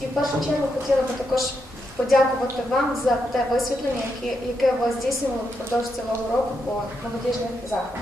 І в першу чергу хотіла би також подякувати вам за те висвітлення, яке, яке ви здійснювали впродовж цілого року по молодіжних заходах.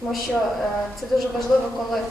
Тому що е, це дуже важливо, коли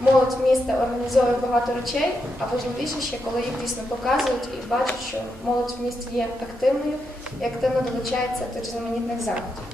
молодь міста організовує багато речей, а важливіше ще, коли їх дійсно показують і бачать, що молодь в місті є активною і активно долучається до різноманітних заходів.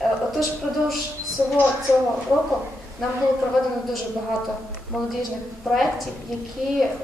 Е, Отож, впродовж всього цього року нам було проведено дуже багато молодіжних проєктів, які е,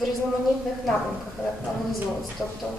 в різноманітних напрямках аналізувалися. Тобто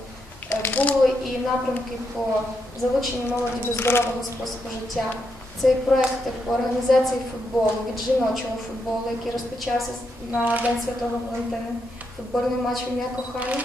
е, були і напрямки по залученню молоді до здорового способу життя. Це і проекти по організації футболу від жіночого футболу, який розпочався на День Святого Валентина, футбольний матч в ім'я кохання,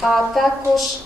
а також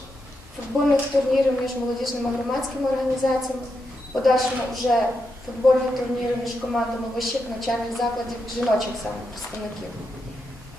футбольних турнірів між молодіжними громадськими організаціями, подальшому вже футбольні турніри між командами вищих навчальних закладів жіночих саме представників.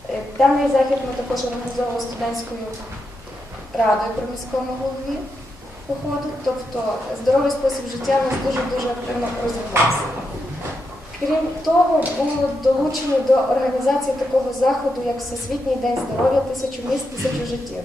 Е, Даний захід ми також організовували студентською радою при міському голові походу, тобто здоровий спосіб життя у нас дуже-дуже активно розвивався. Крім того, було долучені до організації такого заходу, як Всесвітній день здоров'я тисячу міст, тисячу життів.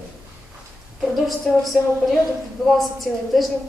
Впродовж цього всього періоду відбувався цілий тиждень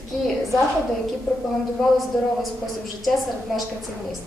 такі заходи, які пропагандували здоровий спосіб життя серед мешканців міста.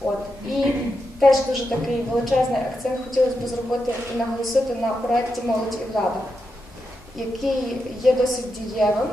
От. І теж дуже такий величезний акцент хотілося б зробити і наголосити на проєкті Молодь і влада, який є досить дієвим.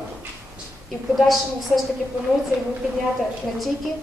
І в подальшому все ж таки планується його підняти не тільки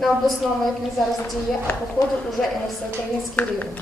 на обласному, як він зараз діє, а по ходу вже і на всеукраїнський рівень.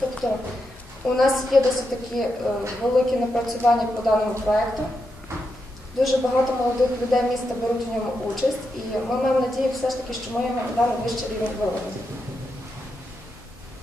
Тобто у нас є досить такі е, великі напрацювання по даному проєкту. Дуже багато молодих людей міста беруть в ньому участь, і ми маємо надію все ж таки, що ми його на вищий рівень виведемо.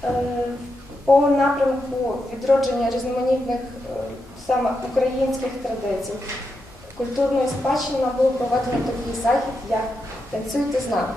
Е, По напрямку відродження різноманітних е, саме українських традицій, культурної спадщини нам було проведено такий захід, як Танцюйте з нами.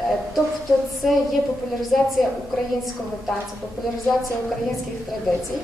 Е, Тобто це є популяризація українського танцю, популяризація українських традицій.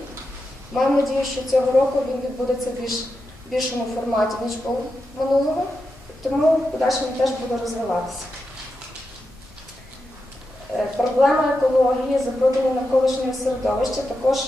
Маємо надію, що цього року він відбудеться більш більшому форматі, ніж був минулого, тому в подальшому теж буде розвиватися. Е, Проблема екології, забруднення навколишнього середовища також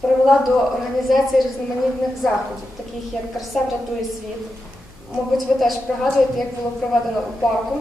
привела до організації різноманітних заходів, таких як Краса врятує світ. Мабуть, ви теж пригадуєте, як було проведено у парку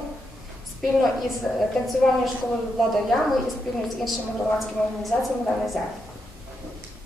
спільно із е, танцювальною школою Влада Ями і спільно з іншими громадськими організаціями даний захід.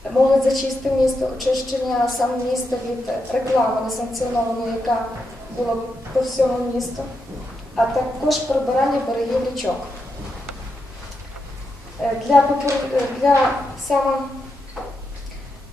Молодь за місто, очищення саме міста від реклами несанкціонованої, яка була по всьому місту, а також прибирання берегів річок. Е, Для, е, для саме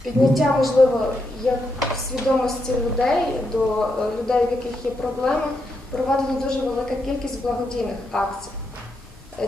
підняття, можливо, як свідомості людей до е, людей, в яких є проблеми, проведена дуже велика кількість благодійних акцій.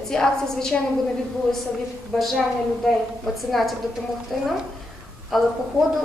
Ці акції, звичайно, не відбулися від бажання людей, меценатів допомогти нам, але по ходу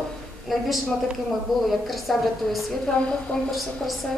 найбільшими такими були як краса врятує світ в рамках конкурсу краси,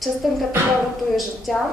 частинка тебе врятує життя,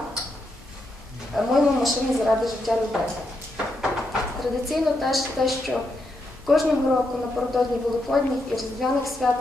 е, мимо машини заради життя людей. Традиційно теж те, що кожного року напередодні Великодніх і Різдвяних свят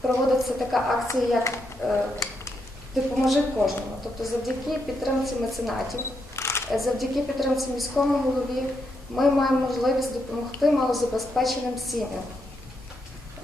проводиться така акція, як е, Допоможи кожному. Тобто завдяки підтримці меценатів, завдяки підтримці міському голові ми маємо можливість допомогти малозабезпеченим сім'ям.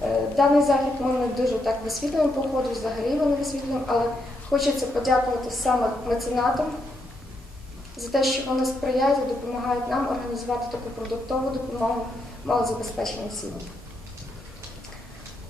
Е, Даний захід ми не дуже так висвітлюємо по ходу, взагалі його не висвітлюємо, але хочеться подякувати саме меценатам за те, що вони сприяють і допомагають нам організувати таку продуктову допомогу малозабезпеченим сім'ям.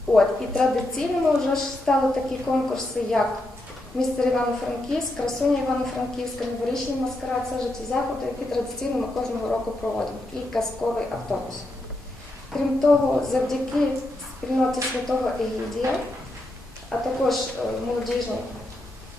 От, і традиційними вже ж стали такі конкурси, як містер Івано-Франківськ, красуня Івано-Франківська, новорічний маскарад, це житті заходи, які традиційно ми кожного року проводимо, і казковий автобус. Крім того, завдяки спільноті святого Егідія, а також е, молодіжній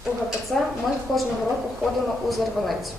УГПЦ, ми кожного року ходимо у Зарваницю.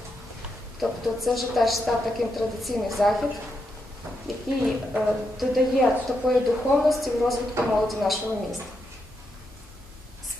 Тобто це вже теж став таким традиційний захід, який е, додає такої духовності в розвитку молоді нашого міста.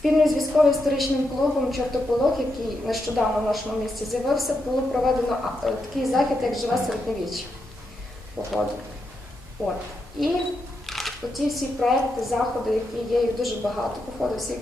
Спільно з військово-історичним клубом Чортополох, який нещодавно в нашому місті з'явився, було проведено е, такий захід, як живе середньовіччя. Походу. От. І Оті всі проекти, заходи, які є, їх дуже багато, походу всіх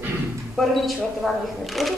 перелічувати вам їх не буду.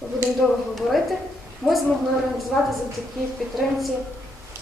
Ми будемо довго говорити. Ми змогли організувати завдяки підтримці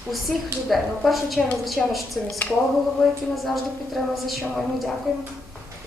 усіх людей. Ну, в першу чергу, звичайно, що це міського голови, який нас завжди підтримує, за що ми йому дякуємо.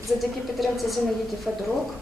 Завдяки підтримці Зінаїді Федорук,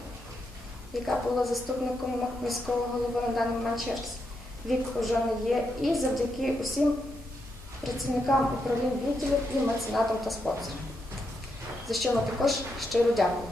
яка була заступником міського голови на даний момент через вік вже не є. І завдяки усім працівникам управлінь відділів і меценатам та спонсорам, за що ми також щиро дякуємо.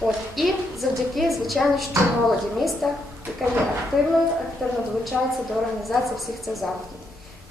От і завдяки, звичайно, що молоді міста, яка є активною, активно долучається до організації всіх цих заходів.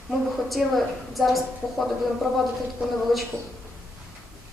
Ми би хотіли зараз, по ходу, будемо проводити таку невеличку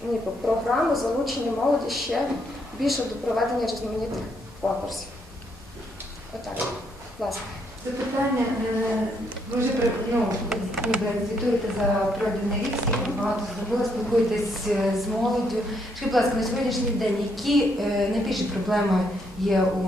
ніби, програму залучення молоді ще більше до проведення різноманітних конкурсів. Отак, власне. Запитання, е, ви вже ну, ніби звітуєте за пройдений рік, скільки багато зробили, спілкуєтесь е, з молоддю. Скажіть, будь ласка, на сьогоднішній день які е, найбільші проблеми є у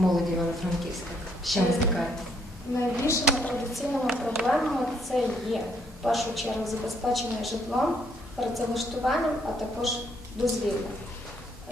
молоді Івано-Франківська? З чим ви стикаєтесь? Найбільшими традиційними проблемами це є в першу чергу забезпечення житлом, працевлаштуванням, а також дозвілля.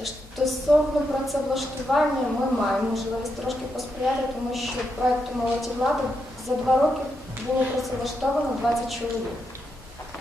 Стосовно працевлаштування ми маємо можливість трошки посприяти, тому що проєкту молоді влади за два роки було працевлаштовано 20 чоловік,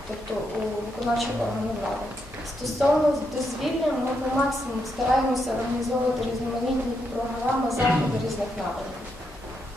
тобто у виконавчі органи влади. Стосовно дозвілля, ми по максимуму стараємося організовувати різноманітні програми, заходи різних напрямків.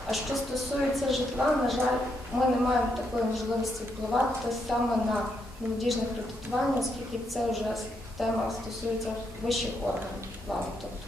А що стосується житла, на жаль, ми не маємо такої можливості впливати саме на молодіжне кредитування, оскільки це вже тема стосується вищих органів влади, тобто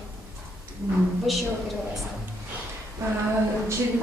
вищого керівництва. Чи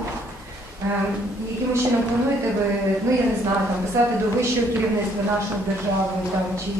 яким чином плануєте ви, ну я не знаю, там писати до вищого керівництва нашої держави, там чи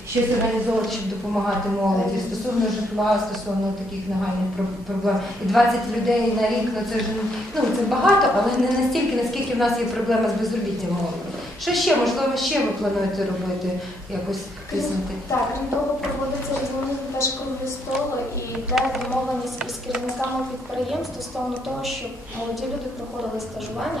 щось організовувати, щоб допомагати молоді стосовно житла, стосовно таких нагальних проблем. І 20 людей на рік, ну це ж ну це багато, але не настільки, наскільки в нас є проблема з безробіттям молоді. Що ще можливо ще ви плануєте робити? Якось тиснути? Так, крім того, проводиться різноманітні теж круглі столи і йде домовленість із керівниками підприємств стосовно того, щоб молоді люди проходили стажування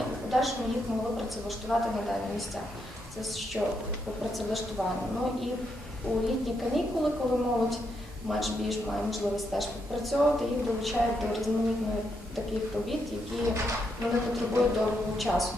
і в подальшому їх могли працевлаштувати на дані місця. Це що по працевлаштуванню. Ну і у літні канікули, коли молодь менш більш має можливість теж підпрацьовувати, їх долучають до різноманітних таких робіт, які вони потребують довгого часу.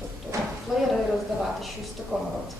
Тобто флеєри роздавати, щось такому роді.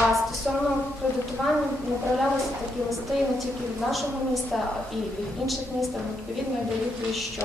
А стосовно кредитування направлялися такі листи не тільки від нашого міста, а і від інших міст. Відповідно, я відповідь, що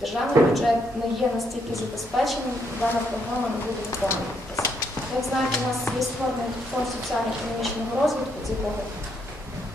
державний бюджет не є настільки забезпеченим, дана програма не буде виконуватися. Як знаєте, у нас є створений фонд соціально-економічного розвитку, з якого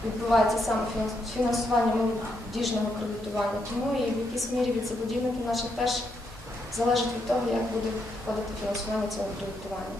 відбувається саме фінансування молодіжного кредитування. Тому і в якійсь мірі від забудівників наших теж залежить від того, як буде входити фінансування цього кредитування.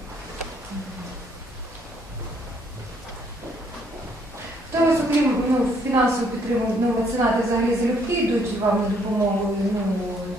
Хто вас, окрім ну, фінансову підтримку, ну, меценати взагалі залюбки йдуть вам на допомогу, ну,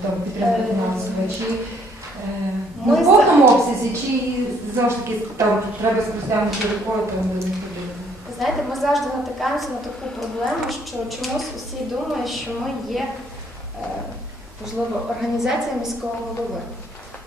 там, підтримку Е, фінансову, чи е, ну, в повному обсязі, чи знову ж таки там треба з простягнути рукою, там, не? Знаєте, ми завжди натикаємося на таку проблему, що чомусь усі думають, що ми є, е, можливо, організація міського голови.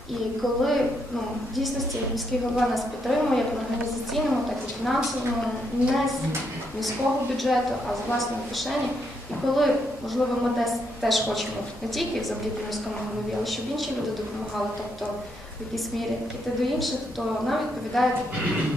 І коли ну, в дійсності міський голова нас підтримує як в організаційному, так і фінансовому, не з міського бюджету, а з власної кишені. І коли, можливо, ми десь теж хочемо не тільки завдяки міському голові, але щоб інші люди допомагали, тобто в якійсь мірі іти до інших, то нам відповідають,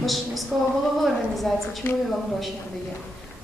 ми ж міського голови організації, чому він вам гроші не дає?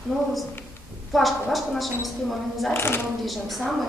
Ну, важко, важко нашим міським організаціям молодіжним саме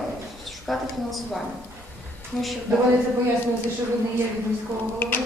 шукати фінансування. Тому що Доводиться пояснювати, що ви не є від міського голови.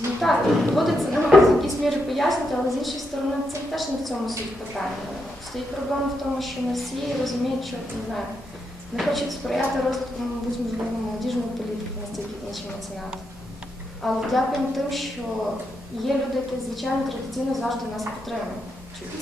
Ну так, доводиться нам в якійсь мірі пояснити, але з іншої сторони це теж не в цьому суть питання. Стоїть проблема в тому, що не всі розуміють, що не знаю, не хочуть сприяти розвитку, мабуть, можливо, молодіжної політики, настільки інші меценати. Але дякуємо тим, що є люди, які звичайно традиційно завжди нас підтримують.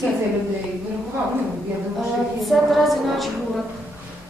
Це це людей вирахував, ну, я думаю, що Е, Це. Тарас Зінович Гурик,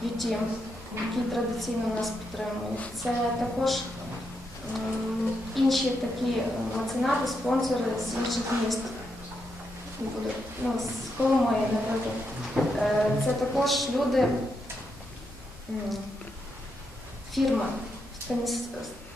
ЮТІМ, який традиційно нас підтримує. Це також інші такі е, меценати, спонсори з інших міст. Ну, з Коломиї, наприклад. Е, Це також люди, фірма Станіс-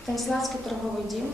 Станіславський торговий дім.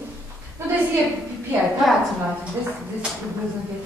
Ну, десь є 5, так, десь, десь приблизно 5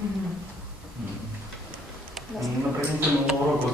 Угу. Наприкінці минулого року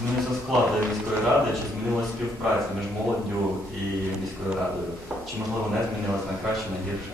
змінився склад міської ради, чи змінилася співпраця між молоддю і міською радою? Чи можливо не змінилась на краще, на гірше?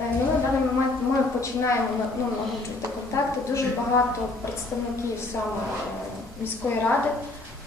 Е, Ну, на даний момент ми починаємо ну, налагоджувати контакти. Дуже багато представників саме е, міської ради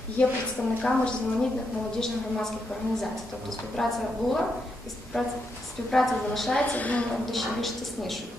є представниками різноманітних молодіжних громадських організацій. Тобто співпраця була і співпраця, співпраця залишається, думаю, буде ще більш тіснішою.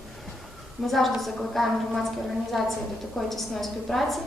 Ми завжди закликаємо громадські організації до такої тісної співпраці.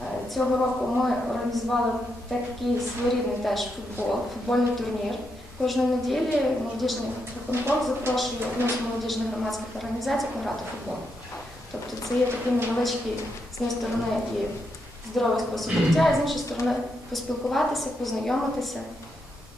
Е, Цього року ми організували такий своєрідний теж футбол, футбольний турнір. Кожної неділі молодіжний виконком запрошує одну з молодіжних громадських організацій пограти футбол. Тобто це є такий невеличкий з однієї сторони і здоровий спосіб життя, а з іншої сторони поспілкуватися, познайомитися,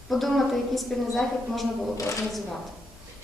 подумати, який спільний захід можна було б організувати.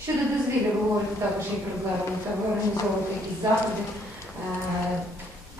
Щодо дозвілля, ви говорите також є проблема, треба організовувати якісь заходи. Е,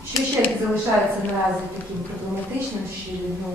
Що ще залишається наразі таким проблематичним, що ну,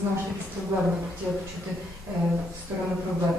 знову ж таки з проблемами хотіла почути е, сторону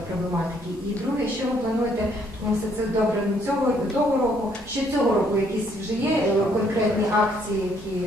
проблематики. І друге, що ви плануєте, тому що це добре не цього того року, ще цього року якісь вже є е, конкретні акції, які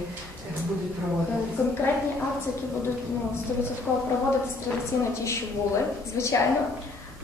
будуть проводитися? Конкретні акції, які будуть ну, 100% проводитись традиційно ті, що були, звичайно.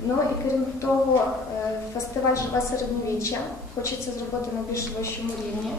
Ну і крім того, е, фестиваль Живе середньовіччя хочеться зробити на більш вищому рівні.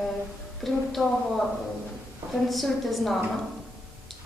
Е, Крім того, е, танцюйте з нами.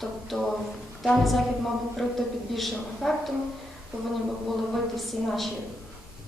Тобто даний захід мав би пройти під більшим ефектом. Повинні би були вийти всі наші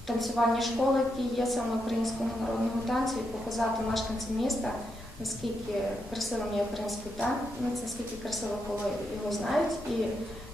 танцювальні школи, які є саме українському народному танцю, і показати мешканцям міста, наскільки красивим є український танець, наскільки красиво, коли його знають, і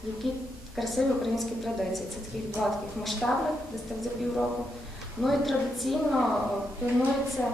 які красиві українські традиції. Це таких два таких масштабних, десь так за півроку. Ну і традиційно е, планується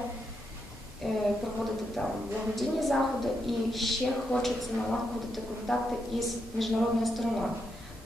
е, проводити там благодійні заходи, і ще хочеться налагодити контакти із міжнародною стороною.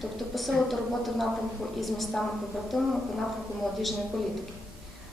Тобто посилити роботу в напрямку із містами побратимами по напрямку молодіжної політики.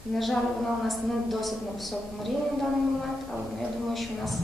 На жаль, вона у нас не досить на високому рівні в даний момент, але ну, я думаю, що в нас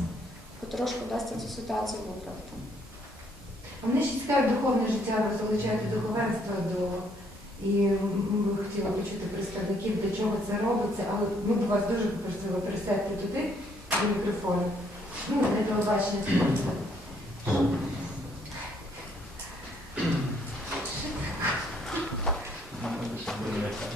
потрошку вдасться цю ситуацію виправити. Мене ще цікаве духовне життя, ви залучаєте духовенство до. І ми хотіли почути представників, для чого це робиться, але ми б вас дуже попросили пересядьте туди до мікрофону. Ну, для телебачення.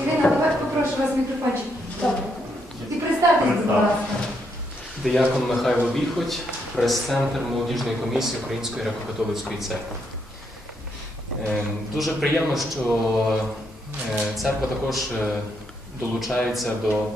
Ірина, давай попрошу вас мікрофончик. Добре. І представтесь, будь ласка. Диякон Михайло Віхоть, прес-центр молодіжної комісії Української греко-католицької церкви. Ем, Дуже приємно, що е, церква також е, долучається до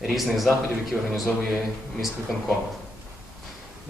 різних заходів, які організовує міськвиконком.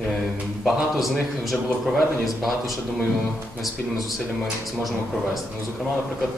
Ем, Багато з них вже було проведені, багато ще, думаю, ми спільними зусиллями зможемо провести. Ну, зокрема, наприклад,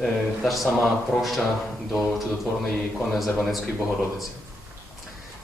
е, та ж сама проща до чудотворної ікони Зарваницької Богородиці.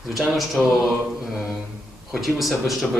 Звичайно, що е, хотілося б, щоб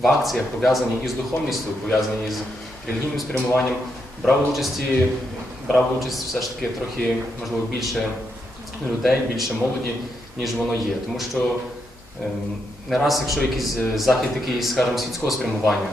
в акціях, пов'язані із духовністю, пов'язані з релігійним спрямуванням, брали участі, брали участь все ж таки трохи, можливо, більше людей, більше молоді, ніж воно є. Тому що е, не раз, якщо якийсь е, захід такий, скажімо, світського спрямування,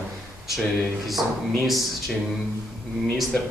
чи якийсь міс, чи містер,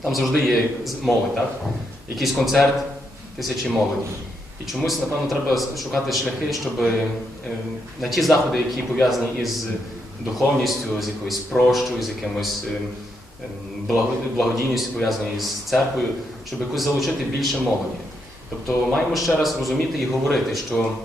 там завжди є молодь, так? Якийсь концерт, тисячі молоді. І чомусь, напевно, треба шукати шляхи, щоб е, на ті заходи, які пов'язані із духовністю, з якоюсь прощою, з якимось е, е, благо- благодійністю, пов'язаною з церквою, щоб якось залучити більше молоді. Тобто маємо ще раз розуміти і говорити, що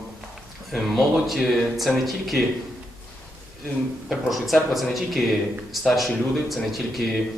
молодь е, це не тільки, перепрошую, церква це не тільки старші люди, це не тільки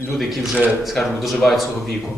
люди, які вже, скажімо, доживають свого віку.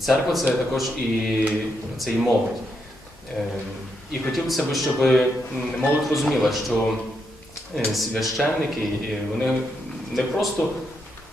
Церква це також і це і молодь. Е, І хотілося б, щоб молодь розуміла, що е, священники е, вони не просто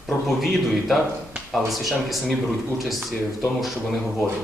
проповідують, так? але священники самі беруть участь в тому, що вони говорять.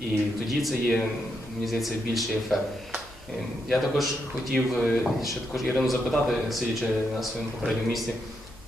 І тоді це є, мені здається, більший ефект. Е, Я також хотів е, ще також Ірину запитати, сидячи на своєму попередньому місці,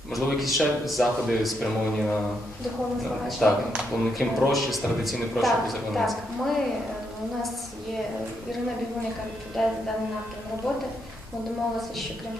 можливо, якісь ще заходи спрямовані на Духовне Ну, збагачення. Так, ну, крім прощі, з традиційної прощі Так, так. Ми е, у нас є е, Ірина Бігун, яка відповідає за даний напрям роботи. Ми домовилися, що крім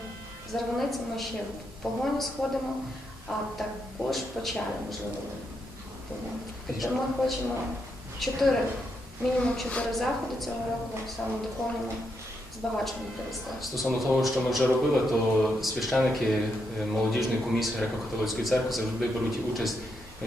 зарваниці, ми ще в погоню сходимо. а також почали, можливо. Тому ми хочемо чотири, мінімум чотири заходи цього року саме духовному збагаченню провести. Стосовно того, що ми вже робили, то священики е, молодіжної комісії греко-католицької церкви завжди беруть участь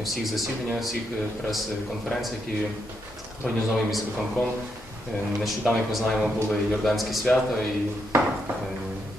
у всіх засіданнях, всіх е, прес-конференціях, які організовує міськвиконком. Е, Нещодавно, як ми знаємо, були Йорданські свята, і е,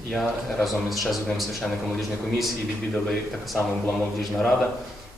я разом ще з одним священником молодіжної комісії відвідали так само була молодіжна рада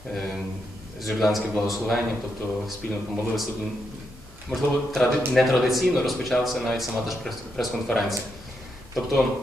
е, з Йорданським благословенням, тобто спільно помолилися. Можливо, тради- не традиційно розпочалася навіть сама та ж прес- прес-конференція. Тобто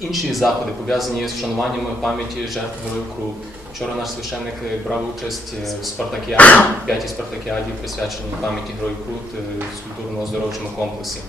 інші заходи пов'язані з вшануванням пам'яті жертв Крут. Вчора наш священник е, брав участь е, в спартакіаді, п'ятій спартакіаді, присвяченій пам'яті Героїв Крут е, в культурно-оздоровчому комплексі.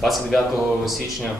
29 січня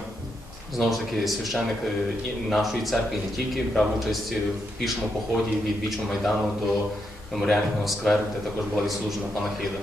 знову ж таки священник е, нашої церкви не тільки брав участь е, в пішому поході від Вічого майдану до меморіального скверу, де також була відслужена панахида.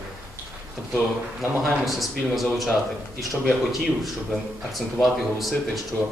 Тобто намагаємося спільно залучати. І що би я хотів, щоб акцентувати і голосити, що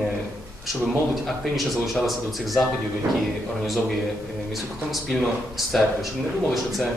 е, щоб молодь активніше залучалася до цих заходів, які організовує е, міськвиконком спільно з церквою, щоб не думали, що це е,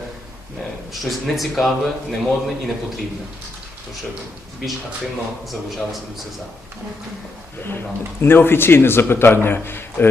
щось нецікаве, немодне і не потрібне. Тому щоб більш активно залучалися до цих заходів. Неофіційне запитання.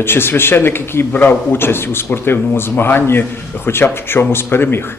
Чи священник, який брав участь у спортивному змаганні, хоча б в чомусь переміг?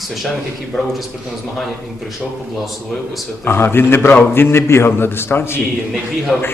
Священник, який брав участь в спортивному змаганні, він прийшов, поблагословив, освятив. Ага, він не брав, він не бігав на дистанції. І не бігав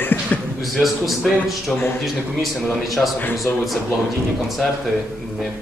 у зв'язку з тим, що молодіжна комісія на даний час організовуються благодійні концерти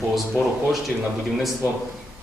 по збору коштів на будівництво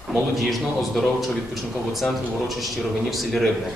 молодіжного оздоровчого відпочинкового центру в урочищі Ровені в селі Рибне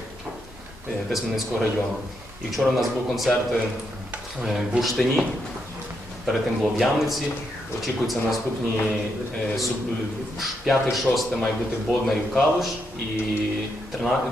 е, Тисменницького району. І вчора у нас був концерт е, в Бурштині, перед тим було в Ямниці. Очікується наступні 5-6 має бути Боднарів Калуш і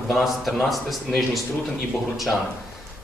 12-13 Нижній Струтин і Богручани.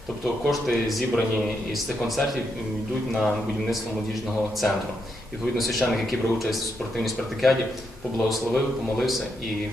Тобто кошти зібрані із цих концертів йдуть на будівництво молодіжного центру. Відповідно, священник, який брав участь у спортивній спартакіаді, поблагословив, помолився і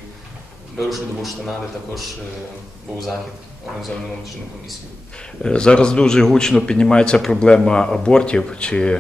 вирушив до Бурштина, де також е, був захід, організований молодіжною комісією. Е, Зараз дуже гучно піднімається проблема абортів чи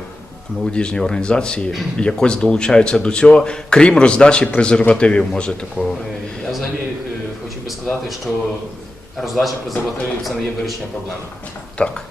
молодіжні організації якось долучаються до цього, крім роздачі презервативів, може такого. Е, Я взагалі е, хотів би сказати, що роздача презервативів це не є вирішення проблеми. Так,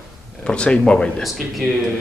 про це і мова йде. Оскільки,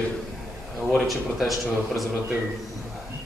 говорячи про те, що презерватив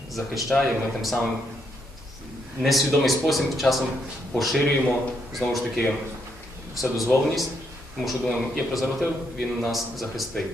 захищає, ми тим самим несвідомий спосіб часом поширюємо знову ж таки вседозволеність, тому що думаємо, є презерватив, він нас захистить.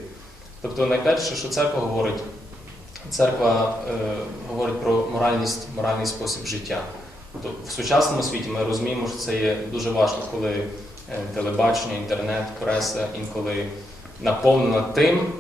Тобто найперше, що церква говорить, церква е, говорить про моральність, моральний спосіб життя. Тобто в сучасному світі ми розуміємо, що це є дуже важко, коли е, телебачення, інтернет, преса інколи наповнена тим,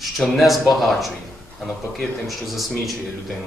що не збагачує, а навпаки, тим, що засмічує людину.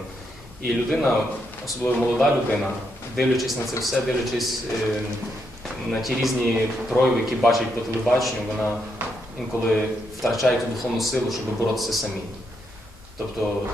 І людина, особливо молода людина, дивлячись на це все, дивлячись е, на ті різні прояви, які бачить по телебаченню, вона інколи втрачає ту духовну силу, щоб боротися самі. Тобто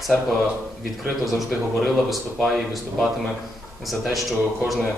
церква відкрито завжди говорила, виступає і виступатиме за те, що кожне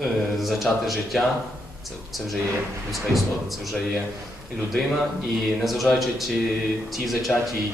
е, зачате життя це, це вже є людська істота, це вже є людина, і незважаючи чи тій зачатій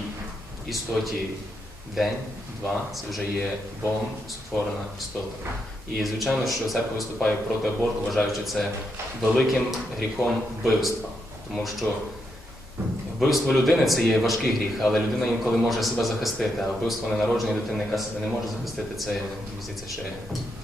істоті день, два, це вже є Богом створена істота. І звичайно, що церква виступає проти аборту, вважаючи це великим гріхом вбивства, тому що Вбивство людини це є важкий гріх, але людина інколи може себе захистити, а вбивство ненародженої дитини, яка себе не може захистити, це здається, ще,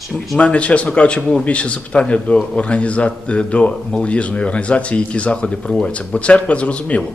ще У більше. мене, чесно кажучи, було більше запитання до організа... до молодіжної організації, які заходи проводяться. Бо церква зрозуміло,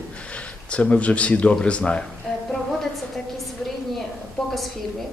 це ми вже всі добре знаємо. Е, Проводяться такі своєрідні показ фільмів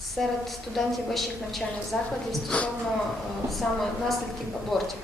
серед студентів вищих навчальних закладів стосовно е, саме наслідків абортів.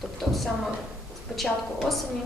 Тобто саме з початку осені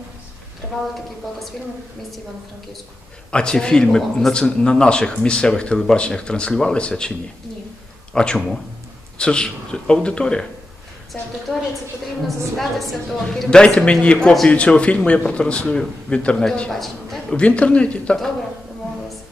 тривали такий показ фільмів в місті Івано-Франківську. А ці Це фільми на, на наших місцевих телебаченнях транслювалися чи ні? Ні. А чому? Це ж аудиторія. Це аудиторія, це потрібно звертатися до керівництва. Дайте мені телебачення. копію цього фільму, я протранслюю в інтернеті. Телебачення, так? В інтернеті, так. Добре, домовилися.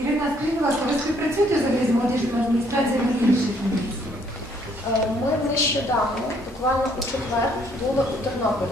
Ірина, скажіть, будь ласка, ви співпрацюєте взагалі з молодіжною адміністраціями інших міст? Е, Ми нещодавно, буквально у четвер, були у Тернополі.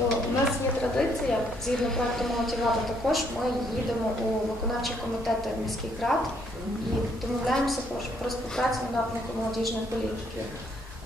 Тобто у нас є традиція, згідно проекту молоді рада також ми їдемо у виконавчі комітети міських рад і домовляємося про, співпрацю на напрямку молодіжної політики.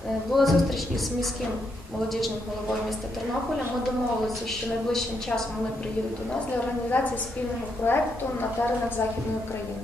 Е, Була зустріч із міським молодіжним головою міста Тернополя. Ми домовилися, що найближчим часом вони приїдуть до нас для організації спільного проекту на теренах Західної України.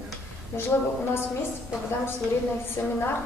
Можливо, у нас в місті проведемо своєрідний семінар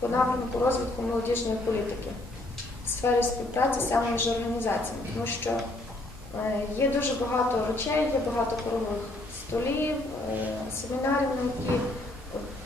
по напрямку розвитку молодіжної політики сфері співпраці саме між організаціями, тому що е, є дуже багато речей, є багато круглих столів, е, семінарів, на які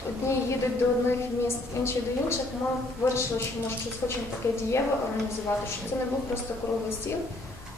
одні їдуть до одних міст, інші до інших. Ми вирішили, що ми щось хочемо таке дієве організувати, щоб це не був просто круглий стіл,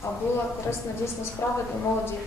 а була корисна дійсно справа для молоді,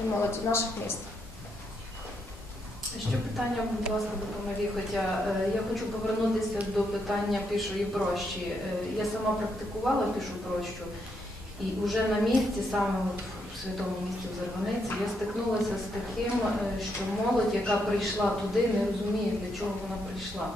для молоді наших міст. Ще питання, будь ласка, до пана Віхотя. Я хочу повернутися до питання пішої прощі. Е, Я сама практикувала пішу прощу, і вже на місці, саме от в святому місті в Зарваниці, я стикнулася з таким, е, що молодь, яка прийшла туди, не розуміє, для чого вона прийшла.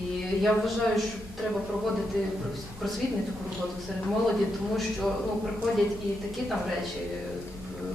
І я вважаю, що треба проводити прос- просвітницьку роботу серед молоді, тому що ну, приходять і такі там речі е,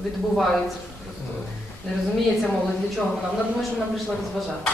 відбуваються. Просто не розуміє ця молодь, для чого вона. Вона думає, що вона прийшла розважатися.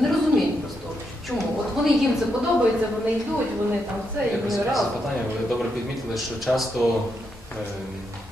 Не розуміють просто, чому. От вони їм це подобається, вони йдуть, вони там це, і вони раз. питання. Ви добре підмітили, що часто, е,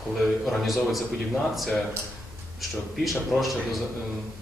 коли організовується подібна акція, що піша проще до за-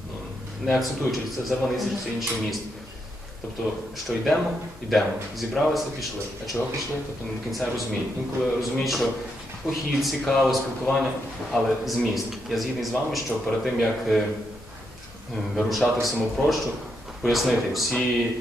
ну, не акцентуючи, це Зарваниця, чи це інше місто. Тобто, що йдемо, йдемо. Зібралися, пішли. А чого пішли? Тобто не до кінця розуміють. Інколи розуміють, що похід, цікаво, спілкування, але зміст. Я згідний з вами, що перед тим, як е, вирушати в саму прощу, пояснити всі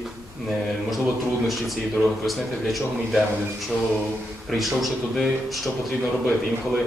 е, можливо труднощі цієї дороги, пояснити, для чого ми йдемо, для чого прийшовши туди, що потрібно робити. Інколи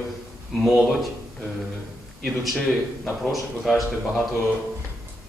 молодь, е, ідучи на прощу, ви кажете, багато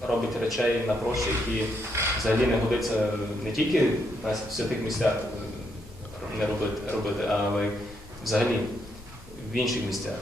робить речей на прощі, які взагалі не годиться не тільки на святих місцях е, не робити, робити, але взагалі в інших місцях.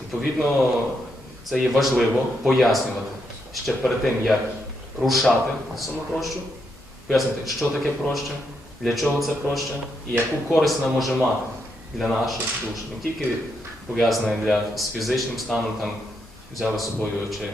Відповідно, це є важливо пояснювати ще перед тим, як рушати саму прощу, пояснити, що таке проща, для чого це проща і яку користь вона може мати для наших душ. Не тільки пов'язане з фізичним станом, там взяли з собою чи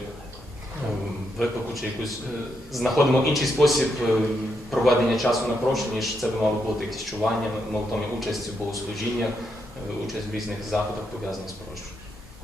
виклику, чи якусь е, знаходимо інший спосіб е, проведення часу на прощу, ніж це би мало бути якісь чування, молитовні участь в богослужіннях, е, участь в різних заходах пов'язаних з прощою.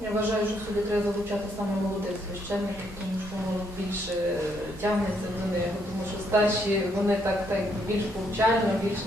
Я вважаю, що сюди треба залучати саме молодих священників, тому що молодь більше тягнеться до них, тому що старші вони так, так більш повчально, більш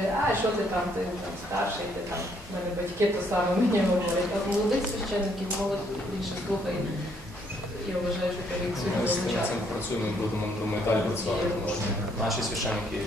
а що ти там, ти там старший, ти там, в мене батьки то саме мені говорять. А молодих священників молодь більше слухає. Я вважаю, що сюди Ми з цим працюємо і будемо думаю, далі працювати, тому що наші священники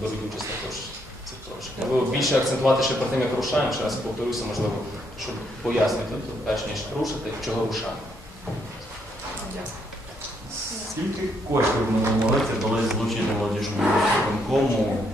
беруть участь також в цих. Можливо, більше акцентувати ще перед тим, як рушаємо, ще раз повторюся, можливо, щоб пояснити, тобто, перш ніж рушити, чого рушаємо. Дякую. Скільки коштів в минулому році були залучені молодіжному виконкому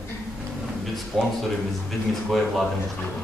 від спонсорів, від- від міської влади, можливо?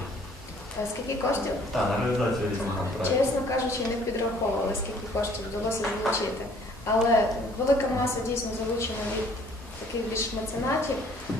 Е, Скільки коштів? Так, на реалізацію різних проєктів. Чесно кажучи, не підраховували, скільки коштів вдалося залучити. Але велика маса дійсно залучена від таких більш меценатів. Е,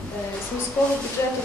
З міського бюджету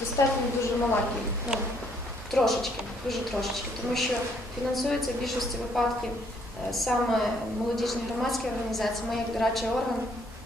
достатньо дуже мала кількість, ну, трошечки, дуже трошечки, тому що фінансується в більшості випадків е, саме молодіжні громадські організації. Ми як дорадчий орган,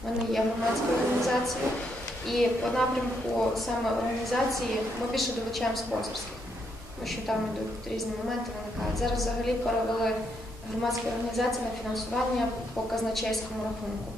ми не є громадською організацією. І по напрямку саме організації ми більше долучаємо спонсорських що там йдуть різні моменти виникають. Зараз взагалі перевели громадські організації на фінансування по казначейському рахунку.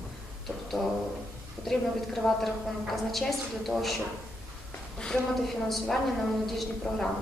Тобто потрібно відкривати рахунок казначейства для того, щоб отримати фінансування на молодіжні програми.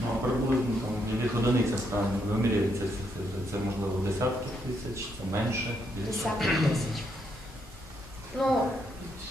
Ну, а приблизно там в яких одиницях правильно виміряється ці цифри? Це можливо десятки тисяч, це менше, більше? Десятки тисяч. Ну,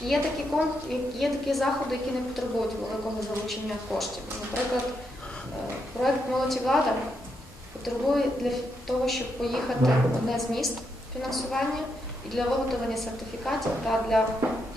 є такі кон... є такі заходи, які не потребують великого залучення коштів. Наприклад, е, проект Молоді влада потребує для того, щоб поїхати одне з міст фінансування і для виготовлення сертифікатів та для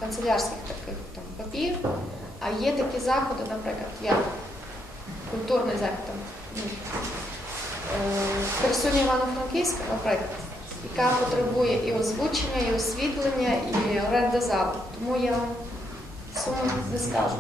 канцелярських таких там папір. А є такі заходи, наприклад, як культурний захід там, ну, е, Івано-Франківська, наприклад яка потребує і озвучення, і освітлення, і оренда залу. Тому я суму не скажу.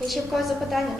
Є ще в когось запитання?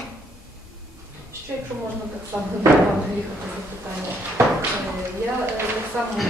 Що, якщо можна так само до вам приїхати запитання? Е, Я е, так само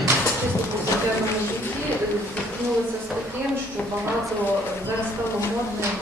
чисто по повсякденному житті е, зіткнулася з таким, що багато зараз стало модним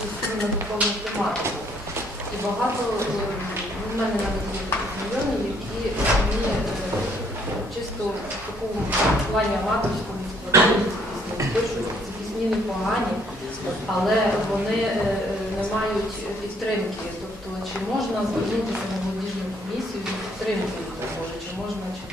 постійно на духовну тематику. І багато в мене навіть знайомі, які е, чисто в такому плані аматорському складають пісні. Пишуть ці пісні непогані, але вони е, не мають підтримки. Тобто, чи можна звернутися на молодіжну комісію з підтримкою допоможе, чи можна чи?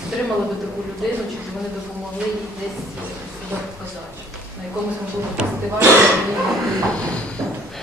Підтримали би таку людину, чи вони допомогли їй десь себе показати на якомусь можливо фестивалі.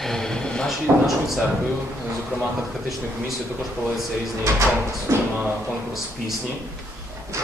Могли Наші, нашою церквою, зокрема катехетичною комісією, також проводяться різні конкурси, зокрема конкурс пісні.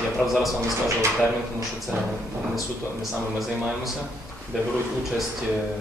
Я правда зараз вам не скажу термін, тому що це не суто, не саме ми займаємося, де беруть участь е,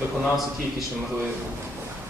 виконавці, ті, які ще можливо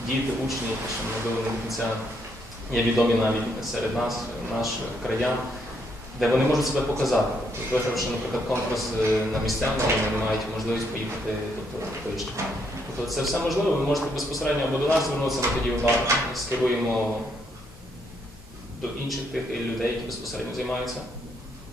діти, учні, які ще можливо до кінця є відомі навіть серед нас, наших краян, де вони можуть себе показати. Тобто, вигравши, наприклад, конкурс е, на місцевому, вони мають можливість поїхати тобто, вище. Тобто це все можливо, ви можете безпосередньо або до нас звернутися, ми тоді вас скеруємо до інших тих людей, які безпосередньо займаються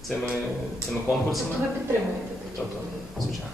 цими, цими конкурсами. Тобто ви підтримуєте? Тобто, звичайно.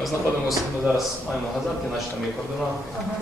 Ми знаходимося, ми зараз маємо газетки, наші там є координати. Ага.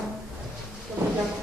Дякую.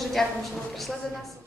Дуже дякую, що ви прийшли до нас.